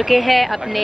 चुके हैं अपने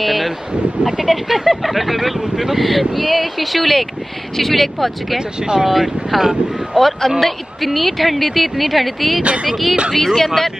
ये शिशु लेक शिशु लेक पहुँच चुके अच्छा, हैं और हाँ और अंदर हाँ। इतनी ठंडी थी इतनी ठंडी थी जैसे कि फ्रीज के अंदर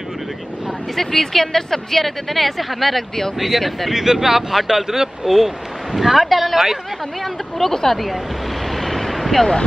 हाँ, जैसे फ्रीज के अंदर सब्ज़ियाँ रख देते ना ऐसे हमें रख दिया फ्रीज के अंदर। फ्रीजर पे आप हाथ डालते हो ना ओ। हाथ डालने लगा हमें हमें अंदर पूरा घुसा दिया है। क्या हुआ?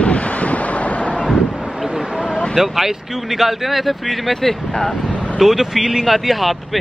जब आइस क्यूब निकालते हैं ना ऐसे फ्रीज में से हाँ, तो जो फीलिंग आती है हाथ पे।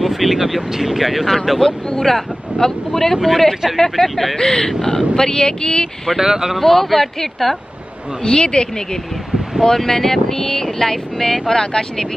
वो फीलिंग अभी हम झील के आए हैं वो पूरा अब पूरे के पूरे हैं। पर ये कि बट अगर अगर वो वर्थ इट था हाँ। ये देखने के लिए। और मैंने अपनी लाइफ में और आकाश ने भी।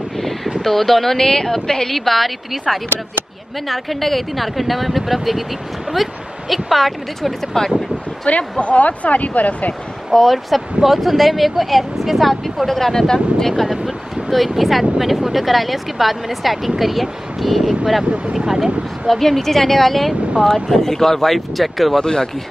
तो दोनों ने पहली बार इतनी सारी बर्फ़ देखी है। मैं नारखंडा गई थी नारखंडा में हमने बर्फ़ देखी थी। और वो एक, एक पार्ट में थे छोटे से पार्ट में। और यहाँ बहुत सारी बर्फ़ है। और सब बहुत सुंदर है। मेरे को एसेंस के साथ भी फ़ोटो कराना था मुझे कलरफुल। तो इनके साथ मैंने फ़ोटो करा लिया उसके बाद मैंने स्टार्टिंग करी है कि एक बार आप लोग को दिखा दें। तो अभी हम नीचे जाने वाले हैं और एक बार वाइफ चेक करवा दो जाकी।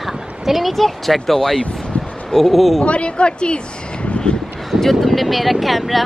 हाँ चलिए नीचे। Check the wife oh. और एक और चीज़ जो तुमने मेरा कैमरा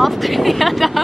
ऑफ़ कर दिया था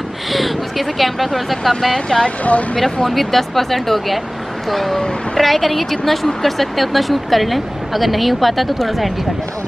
उसके से कैमरा थोड़ा सा कम है चार्ज और मेरा फ़ोन भी 10 परसेंट हो गया है। तो ट्राई करेंगे जितना शूट कर सकते हैं उतना शूट कर लें। अगर नहीं हो पाता तो थोड़ा सा हैंडल कर लेना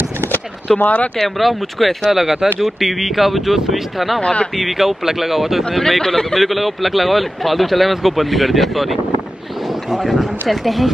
तुम्हारा कैमरा मुझको ऐसा लगा था जो टीवी का जो स्विच था ना वहाँ हाँ। पे टीवी का वो प्लग लगा हुआ था इसमें मेरे को लगा मेरे को लगा वो प्लग लगा हुआ फालतू चला मैं उसको बंद कर दिया सॉरी और अभी हम चलते हैं।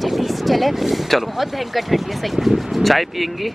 जल्दी से चले। चलो। बहुत भयंकर ठंडी है सही चाय पियेंगे।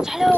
चलो।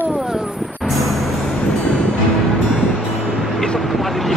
ये सब तुम्हारे लिए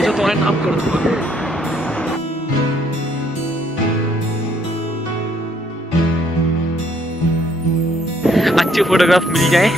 ये सब तुम्हारे नाम कर दूँगा अच्छे फोटोग्राफ मिल जाए।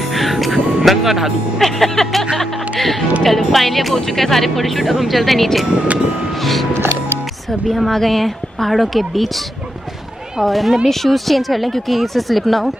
नंगा ढालू चलो फाइनली अब हो चुका है सारे फोटोशूट अब हम चलते हैं नीचे। सभी हम आ गए हैं पहाड़ों के बीच और हमने अपने शूज़ चेंज कर लें क्योंकि इससे स्लिप ना हो।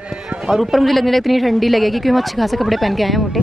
और ऊपर मुझे लगने लगी इतनी ठंडी लगेगी क्योंकि हम अच्छे खासे कपड़े पहन के आए हैं मोटे।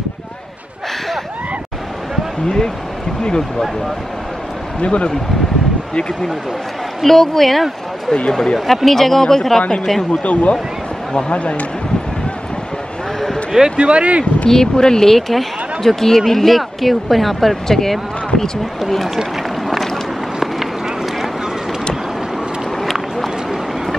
ये कितनी गलत बात है? देखो रवि ये कितनी गलत बात लोग वो है ना ये बढ़िया। अपनी जगहों को खराब करते हैं। होता हुआ वहाँ जाएँगे। ये पूरा लेक है जो कि ये भी लेक के ऊपर यहाँ पर जगह है बीच में तभी यहाँ से।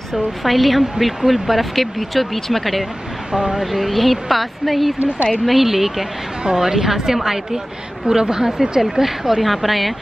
सो so, फाइनली हम बिल्कुल बर्फ़ के बीचों बीच में खड़े हैं और यहीं पास में ही मतलब साइड में ही लेक है और यहाँ से हम आए थे पूरा वहाँ से चलकर और यहाँ पर आए हैं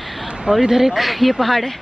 और इधर एक ये पहाड़ है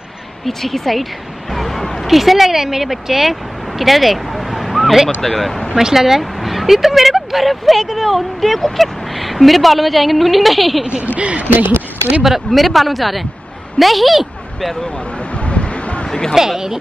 पीछे की साइड। कैसा लग रहा है मेरे बच्चे? किधर दे अरे मत लग रहा है। मस्त लग रहा है। ये तो मेरे को बर्फ़ फेंक रहे हो। देखो क्या मेरे बालों में जाएँगे। नूनी नहीं। नहीं नूनी बर्फ़ मेरे बालों में जा रहे हैं। नहीं। पैरों में मारूँगा।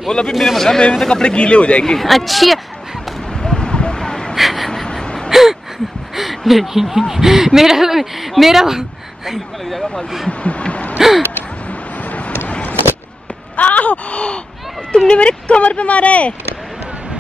बोल अभी मेरे मत मेरे तो कपड़े गीले हो जाएँगे। अच्छी नहीं। मेरा मेरा लग जाएगा! तुमने मेरे कमर पे मारा है।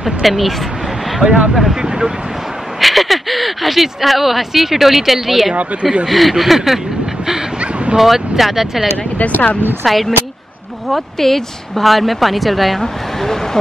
बदतमीज। और यहाँ पे हँसी ठिठोली। हँसी वो हँसी ठिठोली चल रही है। यहाँ पे थोड़ी हँसी है। बहुत ज़्यादा अच्छा लग रहा है। इधर सामने साइड में ही बहुत तेज बाहर में पानी चल रहा है यहाँ।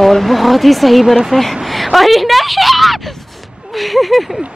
और बहुत ही सही बर्फ़ है। और ये नहीं!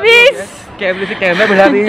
है कैमरे से कैमरा बढ़ा रही है।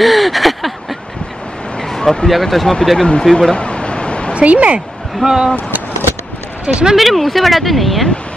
और प्रिया का चश्मा प्रिया के मुँह से ही पड़ा। सही में? हाँ। चश्मा मेरे मुँह से बड़ा तो नहीं है।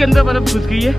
के अंदर बर्फ़ घुस गई है।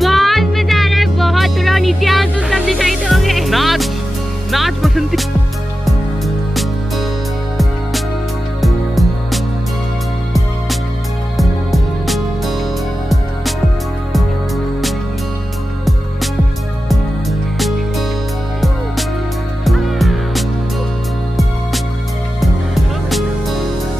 बहुत मज़ा आ रहा है बहुत थोड़ा नीचे आओ तो सब दिखाई दोगे। नाच नाच बसंती।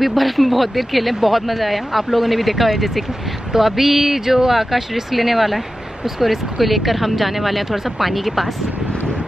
अभी बर्फ़ में बहुत देर खेले बहुत मज़ा आया। आप लोगों ने भी देखा है जैसे कि। तो अभी जो आकाश रिस्क लेने वाला है उसको रिस्क को लेकर हम जाने वाले हैं थोड़ा सा पानी के पास।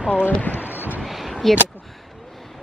और ये देखो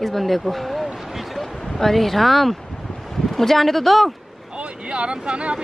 इस बंदे को। अरे राम मुझे आने तो दो। ये आराम से आना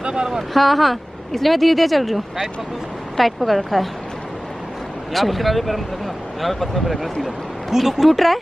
था बार बार हाँ हाँ इसलिए मैं धीरे धीरे चल रही हूँ। टाइट पकड़ो। टाइट पकड़ रखा है। यहाँ पे किनारे पे रखना यहाँ पे पत्थर पे रखना सीधा। टूट रहा है?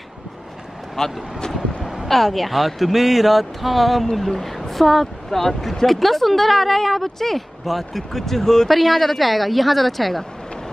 हाथ दो। आ गया। हाथ मेरा थाम लो। कितना सुंदर आ रहा है यहाँ बच्चे। बात कुछ हो पर यहाँ ज़्यादा अच्छा आएगा यहाँ ज़्यादा अच्छा आएगा।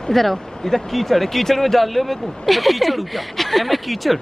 इधर आओ। इधर कीचड़ है कीचड़ में डाल लो मेरे को। मैं कीचड़ हूँ क्या? आई कीचड़।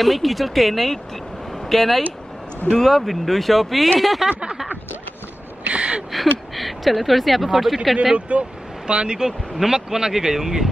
आई कीचड़ कहना ही कहना ही डू अ विंडो शॉपिंग चलो थोड़ी सी यहाँ पे फ़ोटो शूट करते हैं। तो पानी को नमक बना के गए होंगे।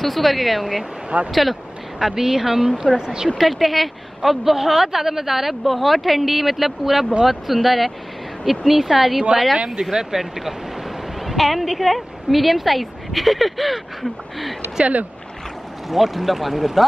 सुसु करके गए होंगे। हाँ। चलो। अभी हम थोड़ा सा शूट करते हैं और बहुत ज़्यादा मज़ा आ रहा है बहुत ठंडी मतलब पूरा बहुत सुंदर है। इतनी सारी बर्फ़। एम दिख रहा है पैंट का। एम दिख रहा है मीडियम साइज़ चलो। बहुत ठंडा पानी गद्दा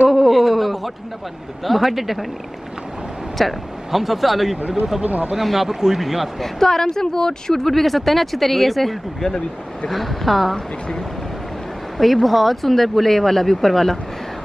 ओह। बहुत ठंडा पानी गद्दा बहुत ठंडी है। चलो। हम सबसे अलग ही खड़े सब लोग वहाँ पर हम यहाँ पे कोई भी नहीं आसपास। तो आराम से हम वो शूट वूट भी कर सकते हैं ना अच्छी तरीके ये से। टूट गया ना हाँ। एक और ये बहुत सुंदर पुल है ये वाला भी ऊपर वाला।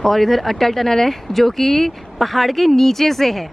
और इधर अटल टनल है, जो कि पहाड़ के नीचे से है।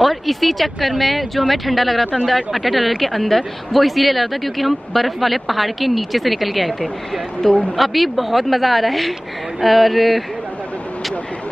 और इसी चक्कर में जो हमें ठंडा लग रहा था अंदर, अटल टनल के अंदर, वो इसीलिए लग रहा था क्योंकि हम बर्फ़ वाले पहाड़ के नीचे से निकल के आए थे। तो अभी बहुत मज़ा आ रहा है, और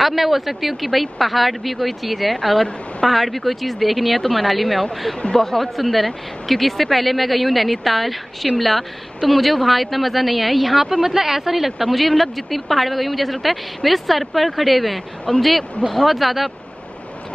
अब मैं बोल सकती हूँ कि भाई, पहाड़ भी कोई चीज़ है। अगर पहाड़ भी कोई चीज़ देखनी है तो मनाली में आओ। बहुत सुंदर है। क्योंकि इससे पहले मैं गई हूँ नैनीताल, शिमला तो मुझे वहाँ इतना मज़ा नहीं आया। यहाँ पर मतलब ऐसा नहीं लगता। मुझे मतलब जितनी भी पहाड़ में गई हूँ, मुझे ऐसा लगता है मेरे सर पर खड़े हुए हैं और मुझे बहुत ज़्यादा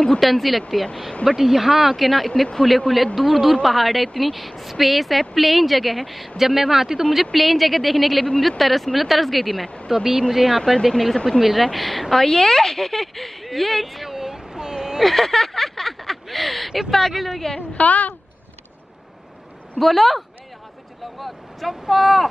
घुटन सी लगती है। बट यहाँ आके ना इतने खुले खुले दूर दूर पहाड़ है इतनी स्पेस है प्लेन जगह है। जब मैं वहाँ थी तो मुझे प्लेन जगह देखने के लिए भी मुझे तरस मतलब तरस गई थी मैं। तो अभी मुझे यहाँ पर देखने के लिए सब कुछ मिल रहा है। और ये ये ये पागल हो गया है। हाँ। बोलो। मैं यहाँ से चिल्लाऊँगा चंपा!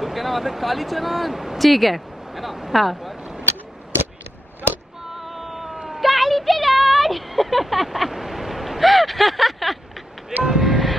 तुम कहना काली चनान। ठीक है। है ना? हाँ चंपा काली चलन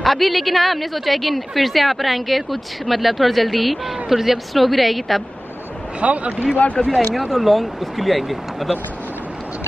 अभी लेकिन हाँ हमने सोचा है कि फिर से यहाँ पर आएँगे कुछ मतलब थोड़ा जल्दी ही। थोड़ी जब स्नो भी रहेगी तब। हम अगली बार कभी आएँगे ना तो लॉन्ग उसके लिए आएँगे मतलब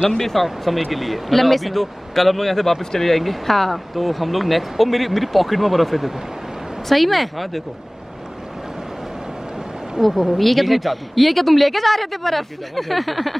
लंबे समय के लिए। मतलब लंबे अभी समय। तो कल हम लोग यहाँ से वापस चले जाएँगे। हाँ। तो हम लोग नेक्स्ट ओ मेरी मेरी पॉकेट में बर्फ़ है देखो। सही में? हाँ देखो। ओहो ये क्या ये तुम ये क्या तुम लेके जा रहे थे बर्फ़?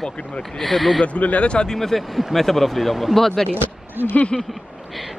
पॉकेट में रखी लोग रसगुल्ले ले आते हैं शादी में से मैं ऐसे बर्फ़ ले जाऊँगा। बहुत बढ़िया।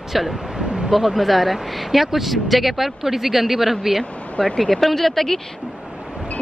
चलो बहुत मज़ा आ रहा है। यहाँ कुछ जगह पर थोड़ी सी गंदी बर्फ़ भी है पर ठीक है। पर मुझे लगता है कि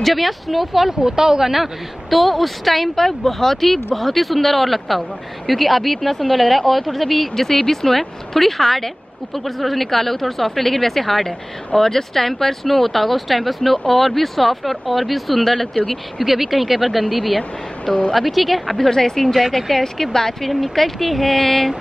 जब यहाँ स्नोफॉल होता होगा ना तो उस टाइम पर बहुत ही बहुत ही सुंदर और लगता होगा। क्योंकि अभी इतना सुंदर लग रहा है और थोड़ा सा भी जैसे ये भी स्नो है थोड़ी हार्ड है। ऊपर ऊपर से थोड़ा सा निकालोगे थोड़ा सॉफ्ट है लेकिन वैसे हार्ड है। और जिस टाइम पर स्नो होता होगा उस टाइम पर स्नो और भी सॉफ्ट और और भी सुंदर लगती होगी क्योंकि अभी कहीं कहीं पर गंदी भी है। तो अभी ठीक है अभी थोड़ा सा ऐसे इंजॉय करते हैं उसके बाद फिर हम निकलते हैं।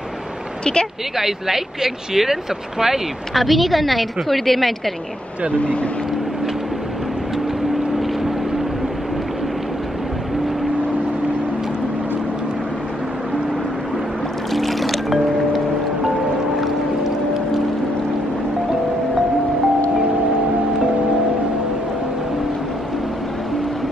ठीक है? Hey like and share and subscribe अभी नहीं करना है थोड़ी देर में एंड करेंगे। चलो ठीक है।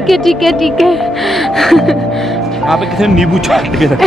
ठीक है ठीक है ठीक है। यहाँ पे किसी नींबू चाट के रखा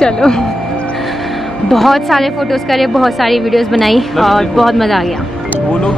चलो। बहुत सारे फ़ोटोज़ करे बहुत सारी वीडियोस बनाई और बहुत मज़ा आ गया। वो लोग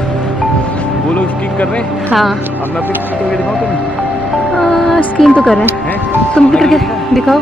वो लोग स्किंग कर रहे हैं? हाँ। अब मैं अपनी पिक्चर करके दिखाऊँ तुम्हें। स्कीम तो कर रहे हैं। हैं? तुम भी करके दिखाओ।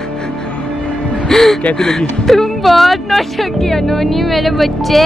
कैसी लगी? तुम बहुत नौटंकी अनोनी मेरे बच्चे।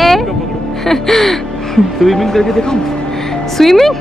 स्विमिंग करके दिखाऊँ? स्विमिंग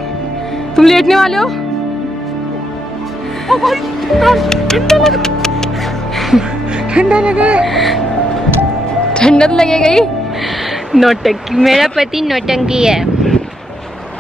तुम लेटने वाले हो? ठंडा लगा ठंडा तो लगेगा ही। नौटंकी मेरा पति नौटंकी है।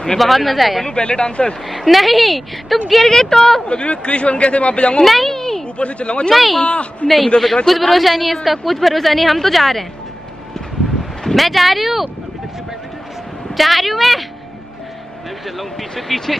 बहुत मज़ा आया। पहले डांसर? नहीं तुम गिर गए तो। मैं क्रिश बन के ऐसे वहाँ पे जाऊँगा। नहीं ऊपर से चलाऊँगा नहीं नहीं। कुछ भरोसा नहीं है इसका कुछ भरोसा नहीं हम तो जा रहे हैं। मैं जा रही हूँ। जा रही हूँ मैं। मैं भी चल रहा हूँ पीछे पीछे।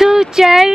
तू चल।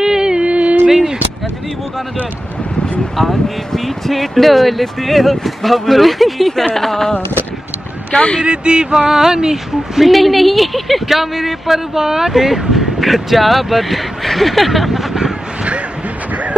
नहीं नहीं ऐसे नहीं वो गाना जो है। क्यों आगे पीछे डोलते डोलते हो भवरों की तरह? क्या मेरे दीवाने नहीं नहीं। क्या मेरे परवाने? कच्चा बद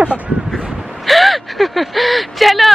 चलो।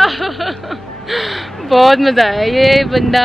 बहुत मज़ा आया। ये बंदा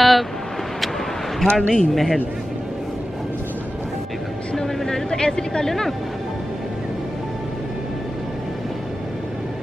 हार नहीं महल। स्नोमैन बना रहे तो ऐसे निकालो ना।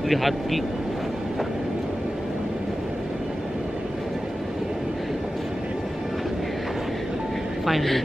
पूरे हाथ की फाइनली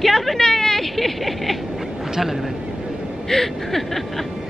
क्या बनाया है? अच्छा लग रहा है।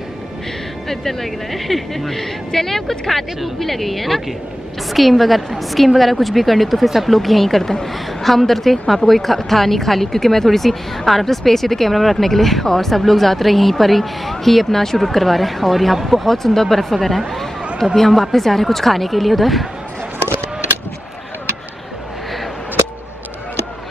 अच्छा लग रहा है। चले अब कुछ खाते भूख भी लग रही है ना? ओके। स्कीम वगैरह स्कीम वगैरह कुछ भी करनी तो फिर सब लोग यहीं करते हैं। हम उधर थे वहाँ पे कोई खा- था नहीं खाली क्योंकि मैं थोड़ी सी आराम से स्पेस चाहिए थी कैमरा में रखने के लिए और सब लोग ज़्यादातर यहीं पर ही, ही अपना शूट करवा रहे हैं और यहाँ बहुत सुंदर बर्फ़ वगैरह है। तो अभी हम वापस जा रहे हैं कुछ खाने के लिए उधर।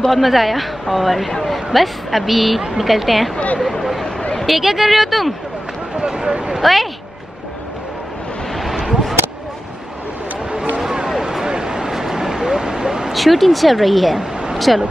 बहुत मज़ा आया और बस अभी निकलते हैं। ये क्या कर रहे हो तुम? ओए। शूटिंग चल रही है। चलो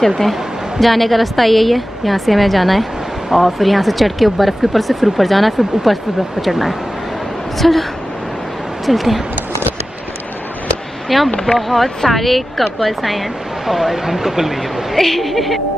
चलते हैं। जाने का रास्ता यही है। यहाँ से हमें जाना है। और फिर यहाँ से चढ़ के बर्फ़ के ऊपर से फिर ऊपर जाना है। फिर ऊपर से बर्फ़ पर चढ़ना है। चलो चलते हैं। यहाँ बहुत सारे कपल्स आए हैं। और हम कपल नहीं है।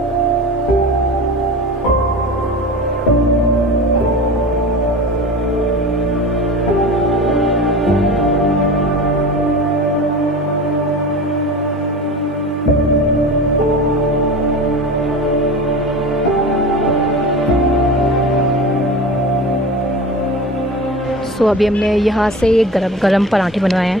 सो अभी हमने यहाँ से ये गरम गरम पराठे बनवाए हैं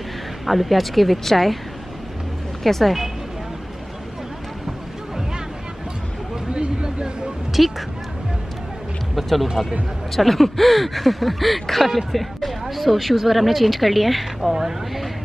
आलू प्याज के विच चाय। कैसा है? ठीक? बस चलो खाते हैं। चलो। खा लेते हैं। सो शूज़ वगैरह हमने चेंज कर लिए हैं और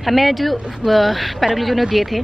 हमें जो पैराग्लो जो दिए थे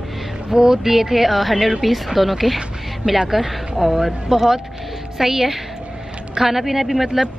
वो दिए थे हंड्रेड रुपीज़ दोनों के मिलाकर और बहुत सही है। खाना पीना भी मतलब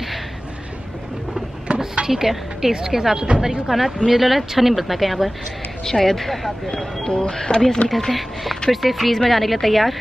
ठीक है टेस्ट के हिसाब से तो पता नहीं क्यों खाना मुझे लग रहा है अच्छा नहीं बनता क्या यहाँ पर शायद। तो अभी ऐसे निकलते हैं फिर से फ्रीज में जाने के लिए तैयार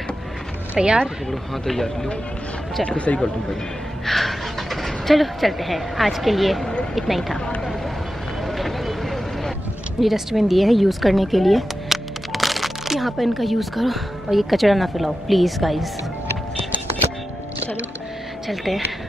तैयार। हाँ तैयार चलो। सही कर दूँ चलो चलते हैं आज के लिए इतना ही था। ये डस्टबिन दिए हैं यूज़ करने के लिए। यहाँ पर इनका यूज़ करो और ये कचरा ना फैलाओ प्लीज़ गाइस चलो चलते हैं।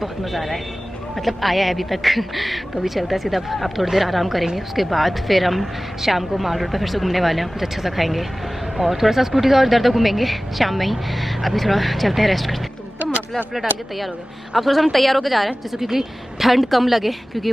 बहुत मज़ा आ रहा है। मतलब आया है अभी तक तो अभी चलता है सीधा, आप थोड़ी देर आराम करेंगे, उसके बाद फिर हम शाम को माल रोड पर फिर से घूमने वाले हैं, कुछ अच्छा सा खाएँगे। और थोड़ा सा स्कूटी और इधर उधर घूमेंगे, शाम में ही। अभी थोड़ा चलते हैं रेस्ट करते हैं। तुम तो मफलर वफलर डाल के तैयार हो गए। अब थोड़ा सा हम तैयार होकर जा रहे हैं, जैसे क्योंकि ठंड कम लगे, क्योंकि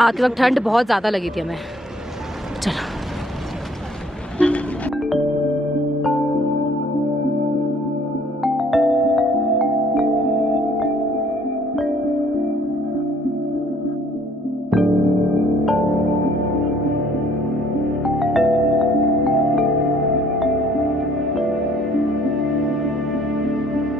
आते वक्त ठंड बहुत ज़्यादा लगी थी हमें। चलो।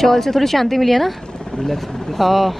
शॉल से थोड़ी शांति मिली है ना? हाँ।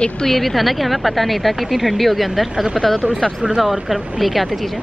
एक तो ये भी था ना कि हमें पता नहीं था कि इतनी ठंडी होगी अंदर। अगर पता था तो उस हिसाब से थोड़ा सा और कर लेके आते चीज़ें।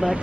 बट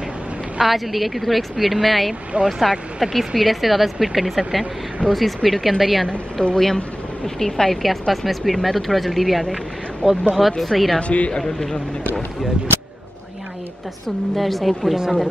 आज जल्दी गए क्योंकि थोड़ी स्पीड में आए और साठ तक की स्पीड है इससे ज़्यादा स्पीड कर नहीं सकते हैं। तो उसी स्पीड के अंदर ही आना तो वही हम 55 के आसपास में स्पीड में तो थोड़ा जल्दी भी आ गए। और बहुत सही रहा। है और यहाँ ये इतना सुंदर सा एक पूरे मंदिर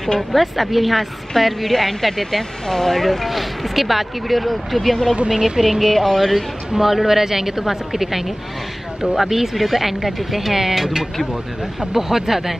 तो बस अभी हम यहाँ पर वीडियो एंड कर देते हैं और इसके बाद की वीडियो जो भी हम थोड़ा घूमेंगे फिरेंगे और मॉल वगैरह जाएँगे तो वहाँ सबके दिखाएँगे। तो अभी इस वीडियो को एंड कर देते हैं। बहुत अब बहुत ज़्यादा है।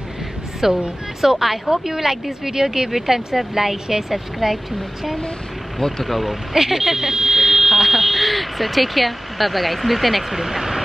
So so I hope you like this video like share subscribe to my channel बहुत थका हुआ हाँ। सो ठीक है बाय बाय गाइस मिलते हैं नेक्स्ट वीडियो में।